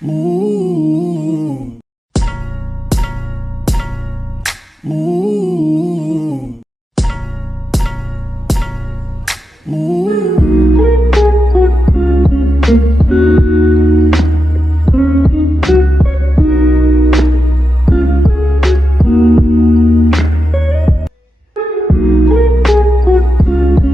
Do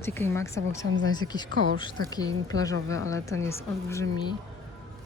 TK Maxa, bo chciałam znaleźć jakiś kosz taki plażowy, ale ten jest olbrzymi.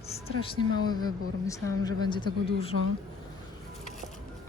Strasznie mały wybór. Myślałam, że będzie tego dużo.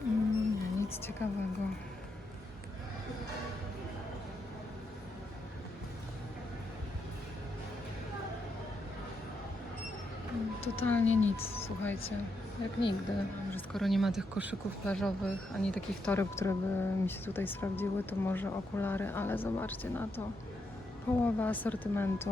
Mm, nie, nic ciekawego. Totalnie nic, słuchajcie. Jak nigdy. Że skoro nie ma tych koszyków plażowych, ani takich toreb, które by mi się tutaj sprawdziły, to może okulary, ale zobaczcie na to. Połowa asortymentu.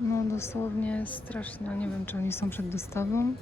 No dosłownie strasznie. Nie wiem, czy oni są przed dostawą.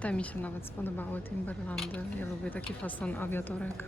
Te mi się nawet spodobały, Timberlandy. Ja lubię taki fason awiatorek.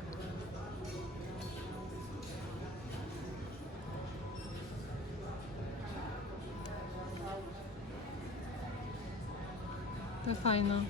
To fajne.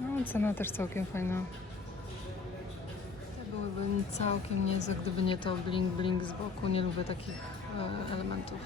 No, cena też całkiem fajna. Byłyby całkiem niezłe, gdyby nie to bling bling z boku. Nie lubię takich e, elementów.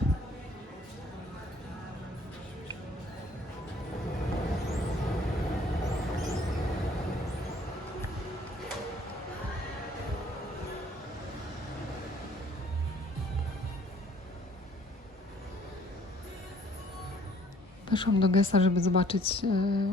Weszłam do Gesa, żeby zobaczyć e,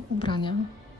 ubrania.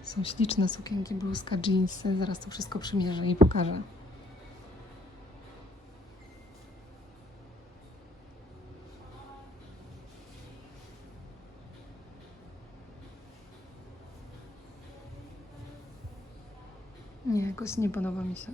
Są śliczne sukienki, bluzka, jeansy. Zaraz to wszystko przymierzę i pokażę. Nie, jakoś nie podoba mi się.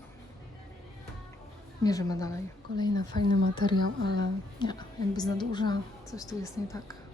Mierzymy dalej. Kolejny fajny materiał, ale nie, jakby za duża. Coś tu jest nie tak.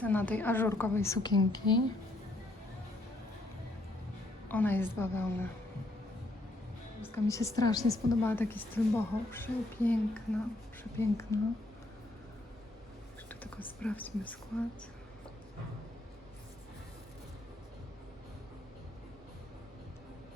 Cena tej ażurkowej sukienki. Ona jest bawełna. Bluzka mi się strasznie spodobała, taki styl boho. Przepiękna, przepiękna. Jeszcze tylko sprawdźmy skład.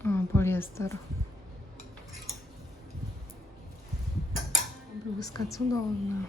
O, poliester. Bluzka cudowna.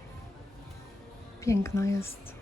Piękna jest.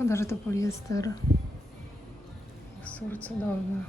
Szkoda, że to poliester. Wzór cudowny.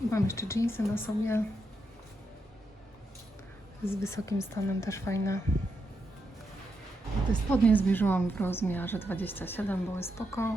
Mam jeszcze jeansy na sobie. Z wysokim stanem też fajne. Te spodnie zmierzyłam w rozmiarze 27, były spoko.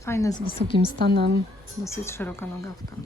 Fajne z wysokim stanem, dosyć szeroka nogawka.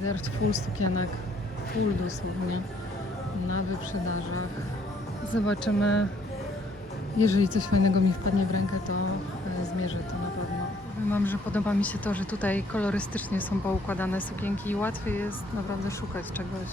Zerć full sukienek, full dosłownie, na wyprzedażach. Zobaczymy, jeżeli coś fajnego mi wpadnie w rękę, to e, zmierzę to na pewno. Wam, że podoba mi się to, że tutaj kolorystycznie są poukładane sukienki i łatwiej jest naprawdę szukać czegoś.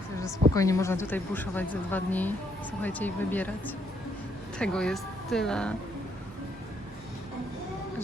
Myślę, że spokojnie można tutaj buszować za dwa dni, słuchajcie, i wybierać. Tego jest tyle,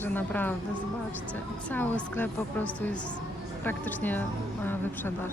że naprawdę, zobaczcie, cały sklep po prostu jest praktycznie na wyprzedaż.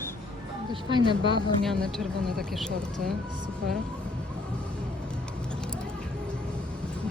Jakieś fajne bawełniane, czerwone takie shorty, super.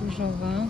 Różowe.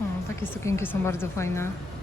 O, takie sukienki są bardzo fajne.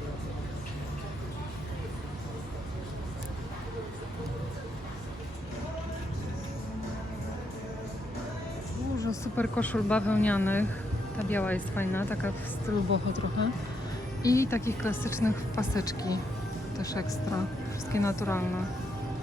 Dużo super koszul bawełnianych. Ta biała jest fajna, taka w stylu boho trochę. I takich klasycznych paseczki. Też ekstra. Wszystkie naturalne.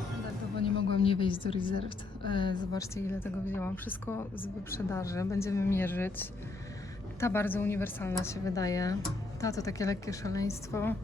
Standardowo nie mogłam nie wejść do Reserved. Zobaczcie ile tego wzięłam. Wszystko z wyprzedaży. Będziemy mierzyć. Ta bardzo uniwersalna się wydaje. Ta to takie lekkie szaleństwo.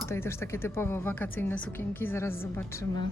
Tutaj też takie typowo wakacyjne sukienki. Zaraz zobaczymy,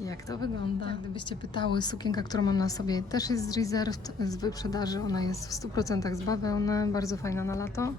jak to wygląda. Gdybyście pytały, sukienka, którą mam na sobie, też jest z Reserved, z wyprzedaży. Ona jest w 100% z bawełny, bardzo fajna na lato.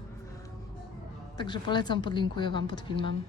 Także polecam, podlinkuję Wam pod filmem.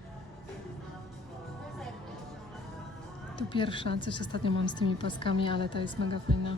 Tu pierwsza, coś ostatnio mam z tymi paskami, ale ta jest mega fajna.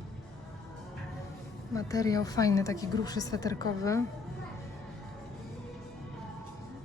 Materiał fajny, taki grubszy sweterkowy.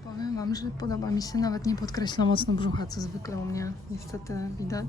Powiem Wam, że podoba mi się, nawet nie podkreśla mocno brzucha, co zwykle u mnie niestety widać.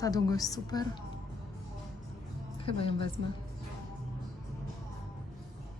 Ta długość super. Chyba ją wezmę.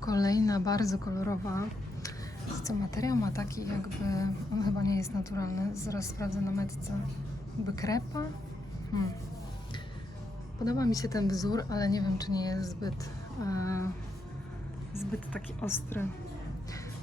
Kolejna bardzo kolorowa. Co materiał ma taki jakby, on chyba nie jest naturalny, zaraz sprawdzę na metce. Jakby krepa? Hmm. Podoba mi się ten wzór, ale nie wiem, czy nie jest zbyt, e, zbyt taki ostry.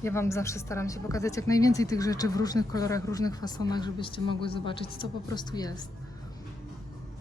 Ja Wam zawsze staram się pokazać jak najwięcej tych rzeczy w różnych kolorach, różnych fasonach, żebyście mogły zobaczyć, co po prostu jest.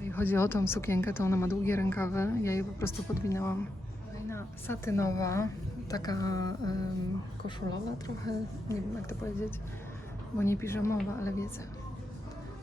Jeżeli chodzi o tą sukienkę, to ona ma długie rękawy, ja jej po prostu podwinęłam. Kolejna satynowa, taka em, koszulowa trochę, nie wiem jak to powiedzieć, bo nie piżamowa, ale wiecie.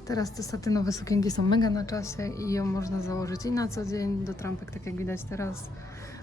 Teraz te satynowe sukienki są mega na czasie i ją można założyć i na co dzień, do trampek, tak jak widać teraz,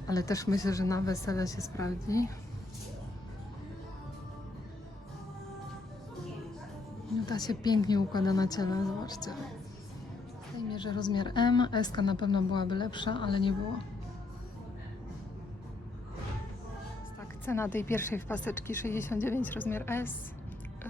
ale też myślę, że na wesele się sprawdzi. No ta się pięknie układa na ciele, zobaczcie. Mierze rozmiar M, S na pewno byłaby lepsza, ale nie było. Tak, cena tej pierwszej w paseczki 69, rozmiar S,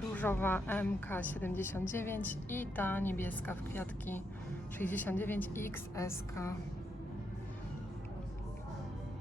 różowa MK 79 i ta niebieska w kwiatki 69 XSK.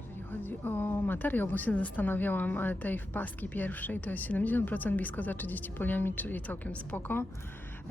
Jeżeli chodzi o materiał, bo się zastanawiałam, ale tej w paski pierwszej to jest 70% wiskoza 30 poliami, czyli całkiem spoko.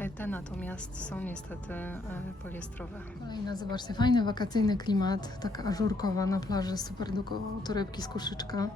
Te natomiast są niestety e, poliestrowe. Kolejna, zobaczcie, fajny wakacyjny klimat, taka ażurkowa na plaży, super długo torebki z koszyczka.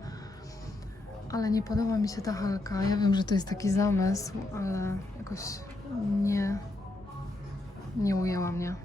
Ale nie podoba mi się ta halka. Ja wiem, że to jest taki zamysł, ale jakoś nie, nie ujęła mnie.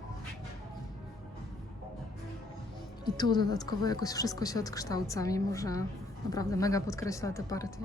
I tu dodatkowo jakoś wszystko się odkształca, mimo że naprawdę mega podkreśla te partie.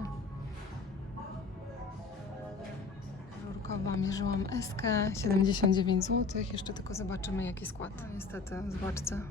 Żurkowa mierzyłam SK 79 zł. Jeszcze tylko zobaczymy jaki skład. No, Niestety, zobaczcie.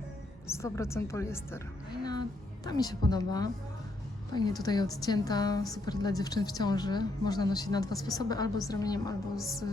100% poliester. Fajna, ta mi się podoba. Fajnie tutaj odcięta, super dla dziewczyn w ciąży. Można nosić na dwa sposoby, albo z ramieniem, albo z,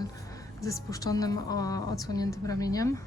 ze spuszczonym, o, odsłoniętym ramieniem.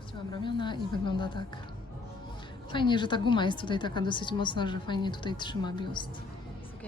Wciąłam ramiona i wygląda tak. Fajnie, że ta guma jest tutaj taka dosyć mocna, że fajnie tutaj trzyma biust.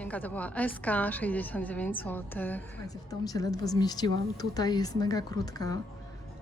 Sukienka to była SK 69 zł. Słuchajcie, w tom się ledwo zmieściłam. Tutaj jest mega krótka.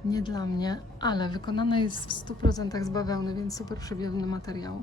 Nie dla mnie, ale wykonana jest w 100% z bawełny, więc super przewiewny materiał.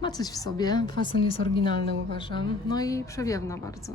Ma coś w sobie, fason jest oryginalny uważam, no i przewiewna bardzo.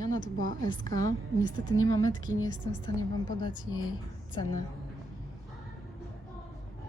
Bawełniana to była SK. Niestety nie ma metki, nie jestem w stanie Wam podać jej ceny.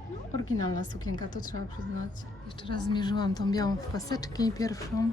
No, oryginalna sukienka, to trzeba przyznać. Jeszcze raz zmierzyłam tą białą w paseczki pierwszą,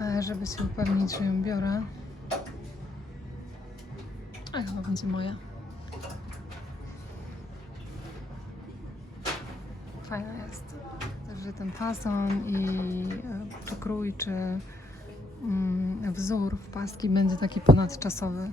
e, żeby się upewnić, że ją biorę. A chyba będzie moja. Fajna jest. Także ten fason i e, przekrój czy wzór w paski będzie taki ponadczasowy.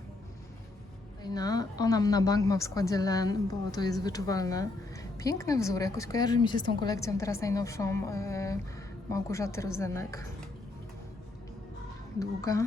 Ona na bank ma w składzie len, bo to jest wyczuwalne. Piękny wzór, jakoś kojarzy mi się z tą kolekcją teraz najnowszą e, Małgorzaty Rozenek. Długa.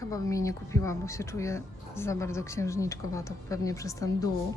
Chyba bym jej nie kupiła, bo się czuję za bardzo księżniczkowato, pewnie przez ten dół.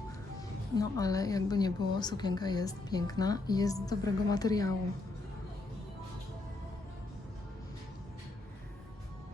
No ale jakby nie było, sukienka jest piękna i jest z dobrego materiału.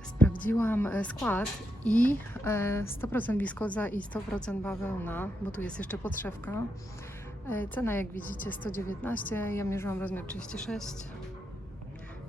Sprawdziłam e, skład i e, 100% wiskoza i 100% bawełna, bo tu jest jeszcze podszewka. E, Cena jak widzicie 119, ja mierzyłam rozmiar 36.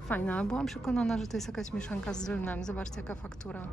Fajna, byłam przekonana, że to jest jakaś mieszanka z lnem. Zobaczcie jaka faktura.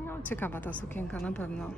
No ciekawa ta sukienka na pewno.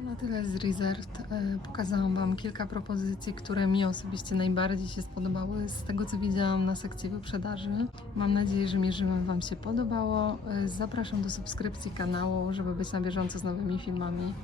To na tyle z Reserved. E, Pokazałam Wam kilka propozycji, które mi osobiście najbardziej się spodobały z tego, co widziałam na sekcji wyprzedaży. Mam nadzieję, że mierzymy Wam się podobało. E, Zapraszam do subskrypcji kanału, żeby być na bieżąco z nowymi filmami.